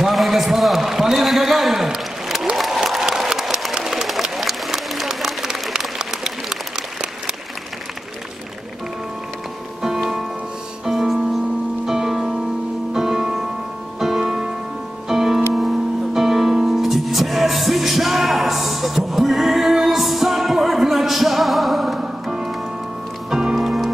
Дамы и господа, Полина Гагарина.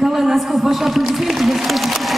Mykala Laskow, Wasza Producentów.